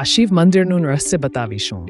આ શિવ મંદિરનું રહસ્ય બતાવીશું.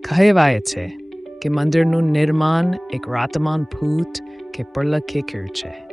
કહેવાય છે કે મંદિરનું નિર્માણ એક રાતમાન ભૂત કે પ્રલખે કર્યું છે.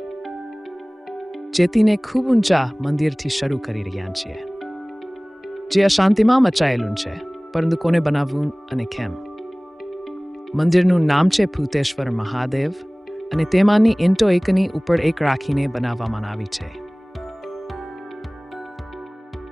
જેતીને ખૂબ ઊંચા મંદિરથી શરૂ કરી રહ્યા છીએ. જે અશાંતિમાં મચાયેલું છે, પરંતુ કોને બનાવવું અને કેમ? મંદિરનું નામ છે ભૂતેશ્વર મહાદેવ અને તેમાંની ઇન્ટો એકની ઉપર એક રાખીને બનાવવામાં આવી છે.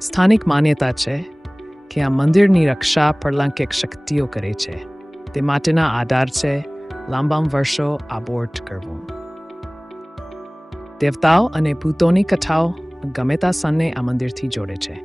સ્થાનિક માન્યતા છે કે આ મંદિરની રક્ષા પ્રલંકિક શક્તિઓ કરે છે. તે માટેના આધાર છે લાંબા વર્ષો આબોર્ટ કરવું. દેવતાઓ અને ભૂતોની કથાઓ ગમે તા સનને આ મંદિરથી જોડે છે.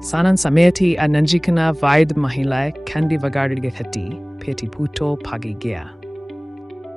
સાનંદ સમયથી આ નજીકના વાયદ મહિલાએ ખેંડી વગાડી હતી ફેથી ભૂતો ભાગી ગયા.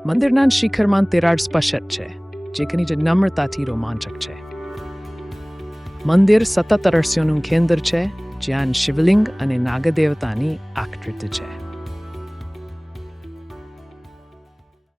મંદિરના શિખરમાં તિરાડ સ્પષ્ટ છે, જે કની જે નમ્રતાથી રોમાંચક છે. મંદિર સતત રહસ્યોનું કેન્દ્ર છે જ્યાં શિવલિંગ અને નાગદેવતાની આકૃતિ છે.